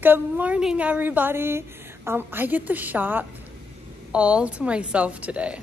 Good morning, everybody. Um, I get the shop all to myself today.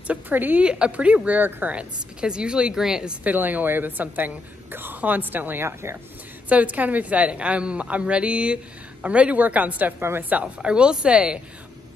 It's a pretty a pretty rare occurrence because usually Grant is fiddling away with something constantly out here. So it's kind of exciting. I'm I'm ready I'm ready to work on stuff by myself. I will say,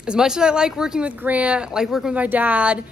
as much as I like working with Grant, like working with my dad,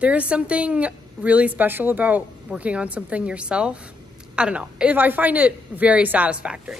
there is something really special about working on something yourself. I don't know. If I find it very satisfactory.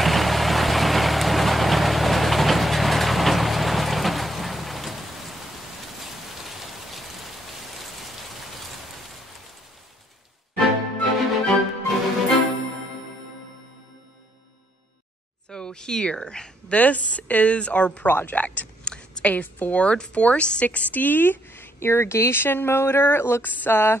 Here, this is our project. It's a Ford 460 irrigation motor. It looks uh,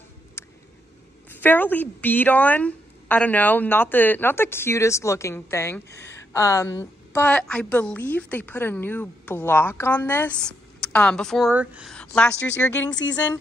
fairly beat on. I don't know, not the not the cutest looking thing. Um, but I believe they put a new block on this um, before last year's irrigating season.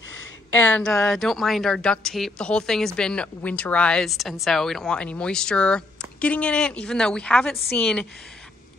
And uh, don't mind our duct tape. The whole thing has been winterized, and so we don't want any moisture getting in it, even though we haven't seen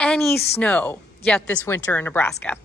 any snow yet this winter in Nebraska.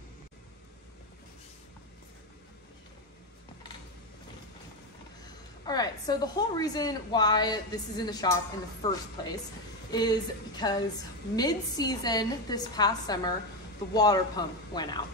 All right, so the whole reason why this is in the shop in the first place is because mid-season this past summer, the water pump went out.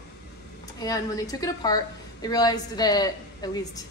And when they took it apart, they realized that, at least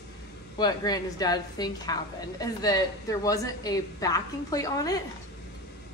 what Grant and his dad think happened, is that there wasn't a backing plate on it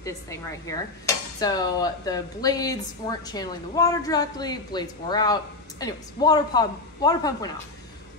this thing right here. So the blades weren't channeling the water directly, blades wore out. Anyways, water pump, water pump went out.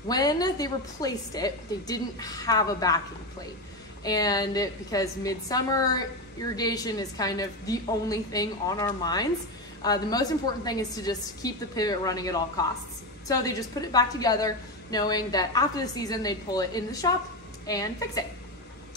When they replaced it, they didn't have a backing plate. And because midsummer irrigation is kind of the only thing on our minds, uh, the most important thing is to just keep the pivot running at all costs. So they just put it back together, knowing that after the season, they'd pull it in the shop and fix it.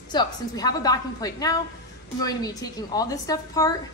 So since we have a backing plate now, I'm going to be taking all this stuff apart,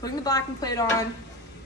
putting the backing plate on,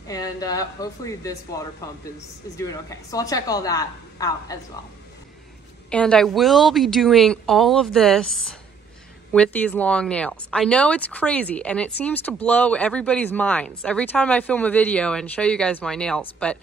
and uh, hopefully this water pump is, is doing okay. So I'll check all that out as well. And I will be doing all of this with these long nails. I know it's crazy and it seems to blow everybody's minds every time I film a video and show you guys my nails, but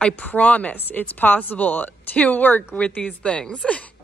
I promise it's possible to work with these things.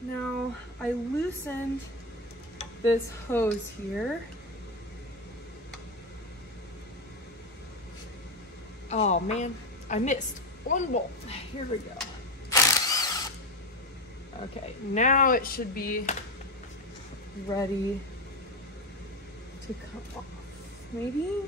now I loosened this hose here. Oh man, I missed one bolt. Here we go. Okay, now it should be ready to come off. Maybe?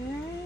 Okay.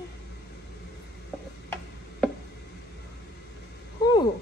Whew.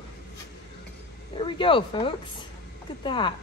There we go, folks. Look at that.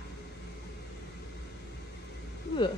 Ugh.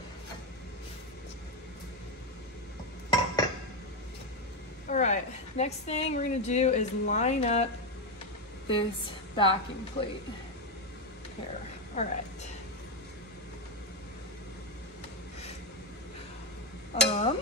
All right, next thing we're gonna do is line up this backing plate here. All right. Um,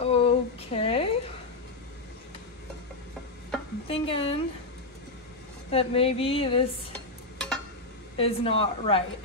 okay. Thinking that maybe this is not right.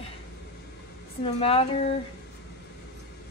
So no matter,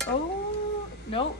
oh, nope.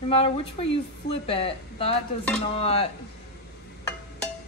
No matter which way you flip it, that does not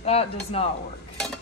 That does not work.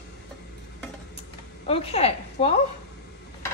Okay, well,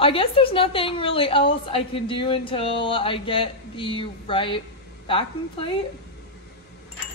I guess there's nothing really else I can do until I get the right backing plate.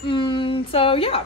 Mm, so yeah,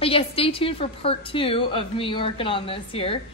I guess stay tuned for part two of me working on this here.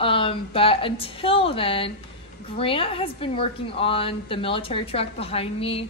Um, but until then, Grant has been working on the military truck behind me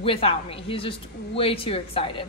without me. He's just way too excited.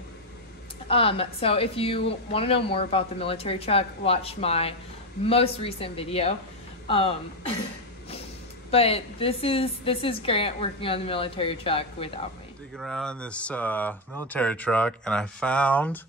Um, so if you want to know more about the military truck, watch my most recent video. Um, but this is this is Grant working on the military truck without me. Digging around in this uh, military truck, and I found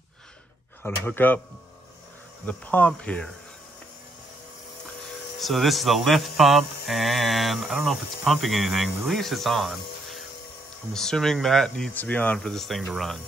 how to hook up the pump here. So this is the lift pump, and I don't know if it's pumping anything. At least it's on. I'm assuming that needs to be on for this thing to run.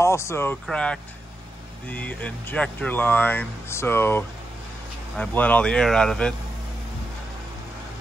Also cracked the injector line, so I bled all the air out of it.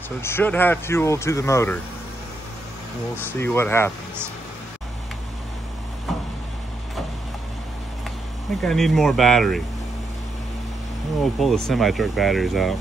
So it should have fuel to the motor. We'll see what happens. I think I need more battery. We'll pull the semi-truck batteries out.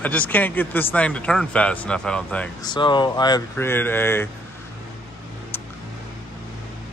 I just can't get this thing to turn fast enough, I don't think. So I have created a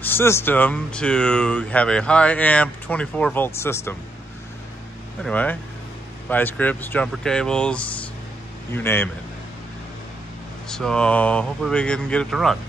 system to have a high amp 24 volt system. Anyway, vice grips, jumper cables, you name it. So hopefully we can get it to run.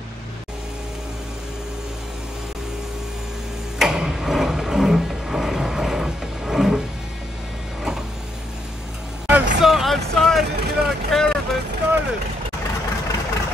I'm so I'm sorry to get on camera, but it started.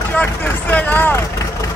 Check this thing out.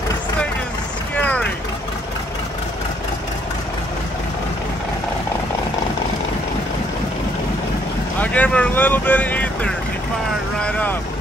This thing is scary. I gave her a little bit of ether. She fired right up.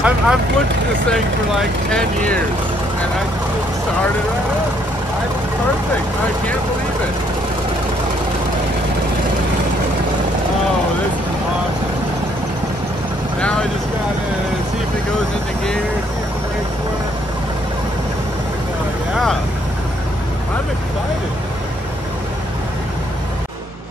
I've, I've looked at this thing for like 10 years and I just started right up. It's perfect. I can't believe it. Oh, this is awesome. Now I just gotta see if it goes into gear, see if the brakes work. Uh, yeah, I'm excited.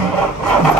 Yes.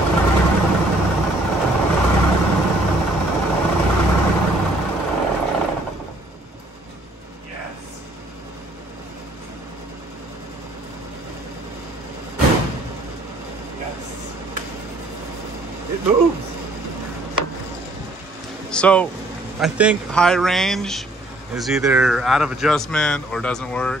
So, I think high range is either out of adjustment or doesn't work.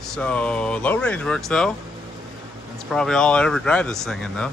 So, low range works though. That's probably all I ever drive this thing in though.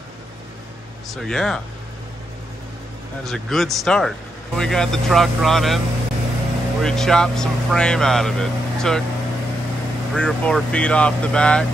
So, yeah. That is a good start. We got the truck running. We chopped some frame out of it. Took three or four feet off the back.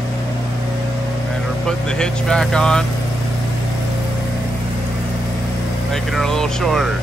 And we're putting the hitch back on. Making her a little shorter.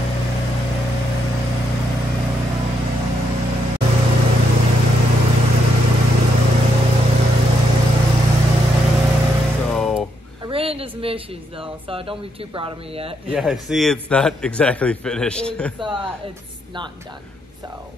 So, I ran into some issues though, so don't be too proud of me yet. yeah, I see it's not exactly finished. It's uh, it's not done. So,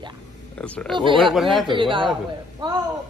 yeah. That's right. We'll what what, what happened? What happened? Well,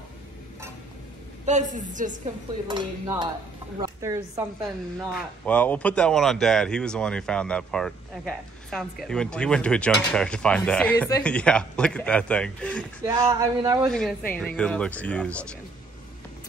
This is just completely not right. There's something not Well, we'll put that one on Dad. He was the one who found that part. okay. Sounds good. He went. He went to a junkyard to find that. Seriously? yeah. Look at that thing. Yeah, I mean, I wasn't gonna say anything. It looks used.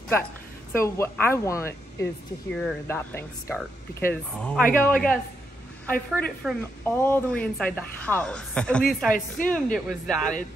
But so what I want is to hear that thing start because I oh, go. I Oh. guess I've heard it from all the way inside the house. At least I assumed it was that. It,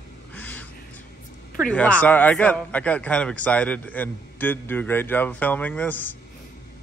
it's pretty Yeah. loud. Sorry, I got. so- I got kind of excited and did do a great job of filming this,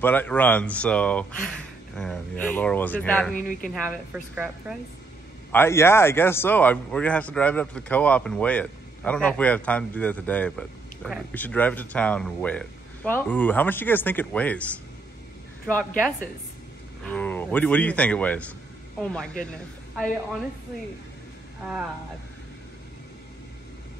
but it runs so. And yeah, Laura wasn't Does that here. mean we can have it for scrap price? I yeah, I guess so. I, we're gonna have to drive it up to the co-op and weigh it. I don't know if we have time to do that today, but uh, Okay. we should drive it to town and weigh it. Well, Ooh, how much do you guys think it weighs? drop guesses. Ooh, what do, what do you think it weighs? Oh my goodness. I honestly, uh,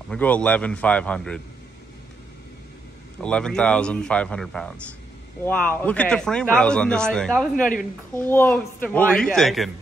I'm gonna go eleven five hundred. Eleven thousand five hundred pounds. wow. Look at the frame That rails was on this not- thing. That was not even close to my What were you guess. thinking?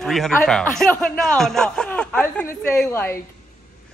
Three hundred I, pounds. I don't know. No, I was gonna say like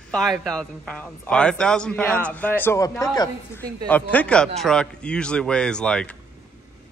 five thousand pounds. Five thousand pounds. Yeah, but so a pickup, makes me think that a it's lot more pickup truck usually weighs like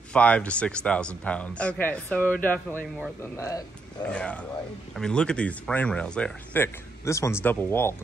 five to six thousand pounds. Okay, so definitely more than that. Oh, Yeah. boy. I mean, look at these frame rails. They are thick. This one's double walled.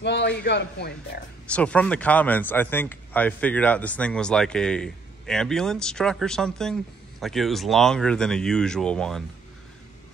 Well, you got a point there. So from the comments, I think I figured out this thing was like a ambulance truck or something. Like it was longer than a usual one.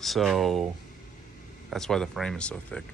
So that's why the frame is so thick.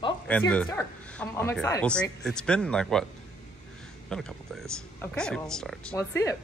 Well, let's And hear the- it start. I'm, I'm Okay, excited. well, s- Great. It's been like what? It's been a couple days. Okay, Let's see well, if it starts. let's see it.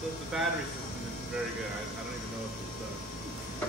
So the battery system is very good. I, I don't even know what this does.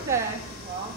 Okay. Well,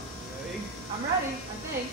Ready? I'm ready. I think.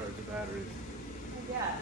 Charge the batteries. Yes.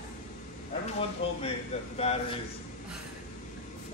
Everyone told me that the batteries.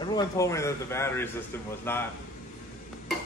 Everyone told me that the battery system was not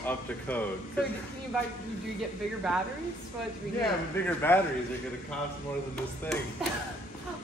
up to code. So do- can you buy? Do you get bigger batteries? What do we Yeah, get? bigger batteries are gonna cost more than this thing.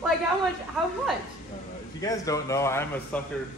Like how much? How much? Uh, if you guys don't know, I'm a sucker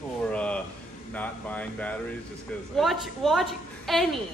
for uh, not buying batteries just because. Watch watch any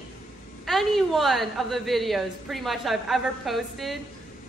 any one of the videos pretty much I've ever posted.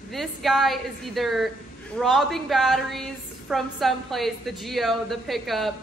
This guy is either robbing batteries from someplace, the Geo, the pickup,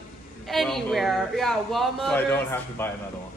anywhere. Motors. yeah, well so motors. I don't have to buy another one.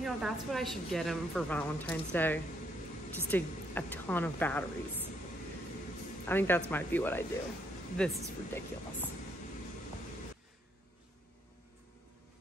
You know, that's what I should get him for Valentine's Day. Just a, a ton of batteries. I think that's might be what I do. This is ridiculous.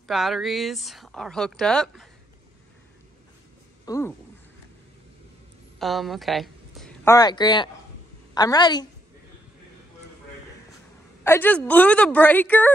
Batteries are hooked up. Ooh. Um, okay. All right, Grant. I'm ready. I just blew the breaker?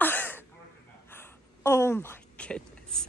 oh my goodness.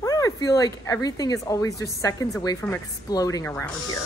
Why do I feel like everything is always just seconds away from exploding around here?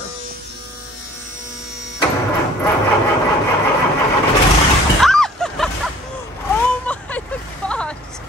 oh my gosh!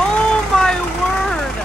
Oh my word!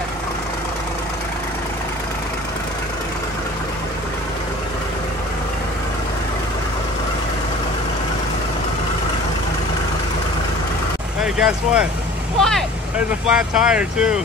Hey, guess what? What? There's a flat tire too.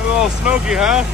a little smoky, huh?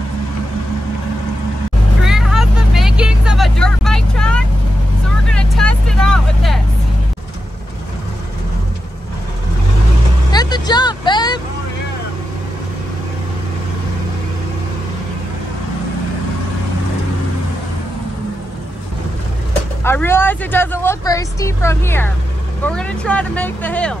Realize it doesn't look very steep from here, but we're gonna try to make the hill.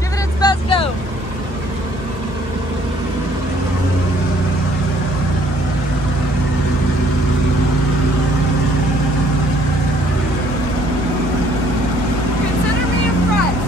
Give it its best go. Consider me impressed.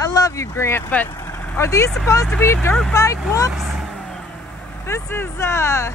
I love you, Grant, but are these supposed to be dirt bike whoops? This is, uh, I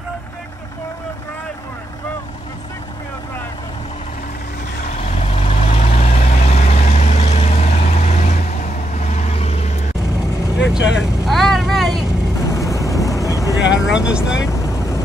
don't think the four-wheel drive works. Well, the six-wheel drive doesn't. Here, Cheddar. all right, I'm ready. Think you figure out how to run this thing?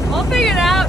We'll figure it out.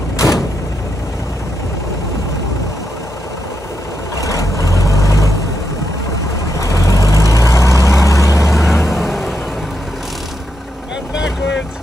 That's backwards.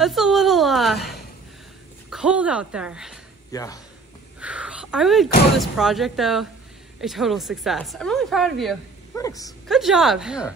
That's a little, uh, cold out there. Yeah. I would call this project, though, a total success. I'm really proud of you. Thanks. Good job. Yeah.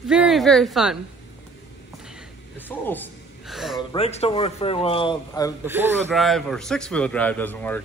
Very, very fun. It's a little. I don't know, the brakes don't work very well. I, the four wheel drive or six wheel drive doesn't work.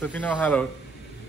So if you know how to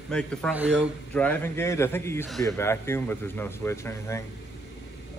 make the front wheel drive engage, I think it used to be a vacuum, but there's no switch or anything.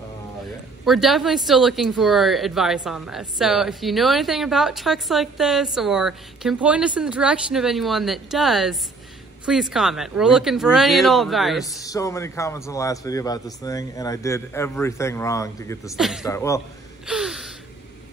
Uh, yeah. We're definitely still looking for advice on this. So Yeah. if you know anything about trucks like this or can point us in the direction of anyone that does, please comment. We're looking for We any and did- all There's advice. so many comments in the last video about this thing, and I did everything wrong to get this thing started. well,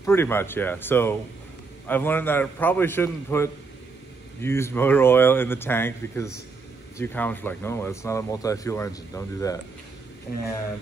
pretty much, yeah. So I've learned that I probably shouldn't put used motor oil in the tank because a few comments were like, no, it's not a multi-fuel engine. Don't do that. And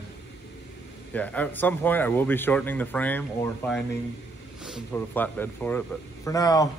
yeah, at some point I will be shortening the frame or finding some sort of flatbed for it. But for now,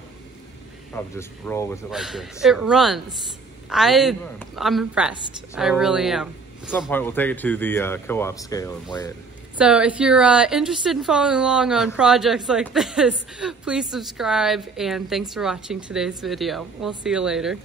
probably just roll with it like this. It So- runs. I I'm impressed. I really am. At some point, we'll take it to the uh, co-op scale and weigh it. So if you're uh, interested in following along on projects like this, please subscribe and thanks for watching today's video. We'll see you later.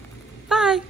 Bye.